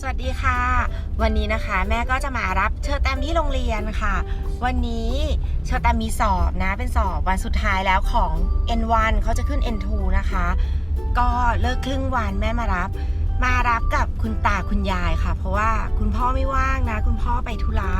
สวัสดีค่ะ วันนี้นะคะแม่ก็จะมารับเชอแตมที่โรงเรียนค่ะ วันนี้เชอแตมมีสอบนะ เป็นสอบวันสุดท้ายแล้วของ N1 เขาจะขึ้น N2 นะคะ ก็เลิกครึ่งวันแม่มารับ มารับกับคุณตาคุณยายค่ะ เพราะว่าคุณพ่อไม่ว่างนะ คุณพ่อไปธุระ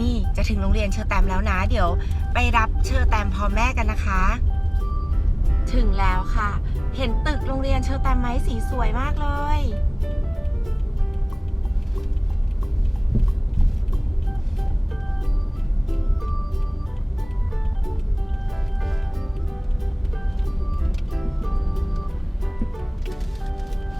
นี่จะถึงโรงเรียนเชอแตมแล้วนะ เดี๋ยวไปรับเชอแตมพร้อมแม่กันนะคะ ถึงแล้วค่ะ เห็นตึกโรงเรียนเชอแตมไหมสีสวยมากเลย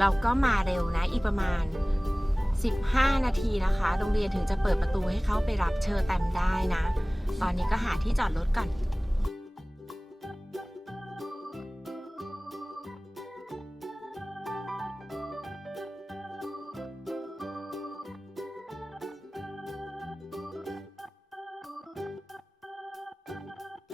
เราก็มาเร็วนะอีกประมาณ 15 นาทีนะคะ โรงเรียนถึงจะเปิดประตูให้เขาไปรับเชอแตมได้นะ ตอนนี้ก็หาที่จอดรถก่อน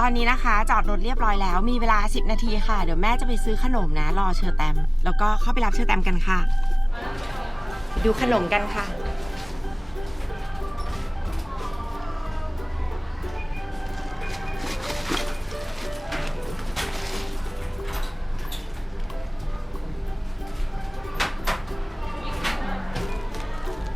ตอนนี้นะคะ จอดรถเรียบร้อยแล้ว มีเวลา 10 นาทีค่ะ เดี๋ยวแม่จะไปซื้อขนมนะ รอเชอแตม แล้วก็เข้าไปรับเชอแตมกันค่ะ ดูขนมกันค่ะ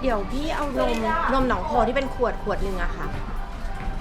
เดี๋ยวพี่เอานมนมหนองโพที่เป็นขวดขวดหนึ่งอะค่ะ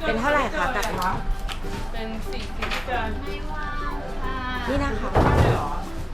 เป็นเท่าไหร่คะกับน้องเป็นสี่สิบจานนี่นะคะ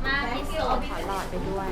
มาพิโซเอาขอหลอดไปด้วย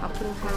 ขอบคุณค่ะ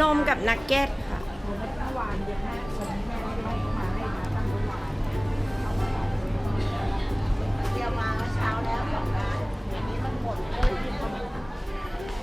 นมกับนักเก็ตค่ะ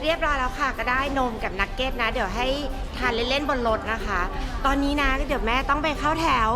เรียบร้อยแล้วค่ะก็ได้นมกับนักเก็ตนะ เดี๋ยวให้ทานเล่นๆบนรถนะคะ ตอนนี้นะเดี๋ยวแม่ต้องไปเข้าแถว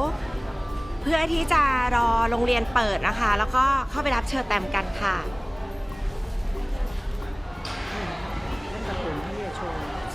เพื่อที่จะรอโรงเรียนเปิดนะคะ แล้วก็เข้าไปรับเชิญแตมกันค่ะ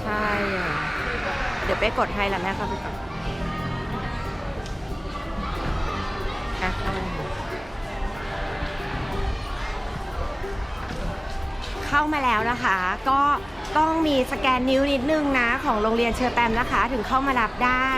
ใช่อะเดี๋ยวไปกดให้แล้วแม่เข้าไปก่อน เข้ามาแล้วนะคะ ก็ต้องมีสแกนนิ้วนิดนึงนะ ของโรงเรียนเชอร์แตมนะคะ ถึงเข้ามารับได้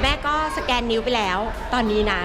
แม่ก็สแกนนิ้วไปแล้ว ตอนนี้นะ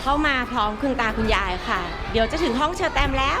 เข้ามาพร้อมคุณตาคุณยายค่ะ เดี๋ยวจะถึงห้องเชอร์แตมแล้ว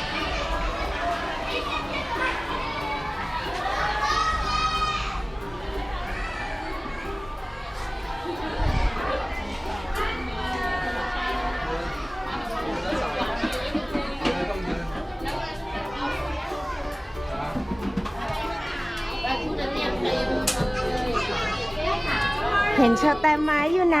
ห็นเชอร์แตมไหมอยู่ไหน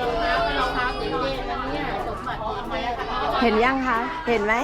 รองเท้ารองเท้าติดเด็กแล้วเนี่ยสมบัติติดไว้อะค่ะเห็นยังคะ เห็นไหม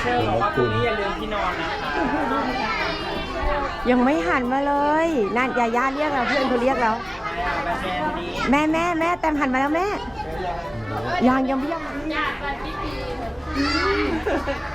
เชื่อบอกว่าพรุ่งนี้อย่าลืมที่นอนนะคะยังไม่หันมาเลยนั่นยาย่าเรียกแล้วเพื่อนเขาเรียกแล้วแบบแบรนด์นี้แม่แม่แม่แตมหันมาแล้วแม่ยังยังไม่ยังญาติกันพิธี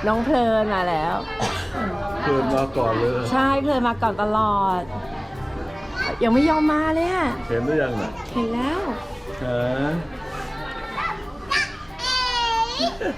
น้องเพลินมาแล้ว เกินมาก่อนเลย ใช่เพลินมาก่อนตลอด ยังไม่ยอมมาเลยอะเห็นหรือยังน่ะเห็นแล้วฮะ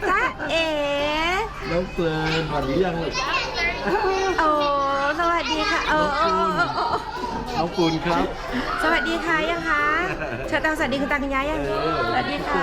จ้าเอ๋น้องเฟิร์นผ่านหรือยังลูกโอ้สวัสดีค่ะเออเออเออเออน้องปูนครับ สวัสดีค่ะยังคะเชิญตามสวัสดีคุณตาคุณยายยังสวัสดีค่ะ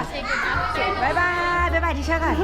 บายบายบายบายที่เชื่อก่อน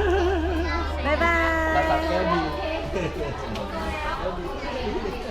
บายบายตัดแก้มดี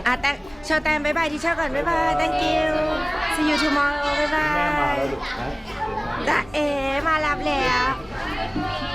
อะแต่เชิญแตมบายบายที่เชื่อก่อนบายบาย thank you see you tomorrow บายบาแม่มายแล้วลูกนะจ้าเอ๋มารับแล้ว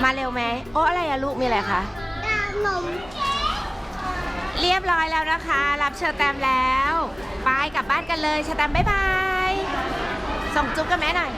มาเร็วไหมโอ้อะไรอะลูกมีอะไรคะนมเรียบร้อยแล้วนะคะ รับเชอร์แตมแล้วไปกลับบ้านกันเลยเชอร์แตมบ๊ายบาย ส่งจุ๊บกับแม่หน่อย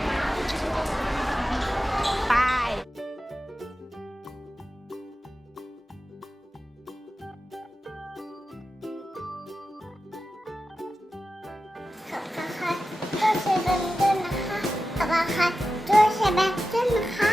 ขอบคุณค่ะช่วยแชร์ด้วยนะคะขอบคุณค่ะช่วยแชร์แบงค์ด้วยนะคะ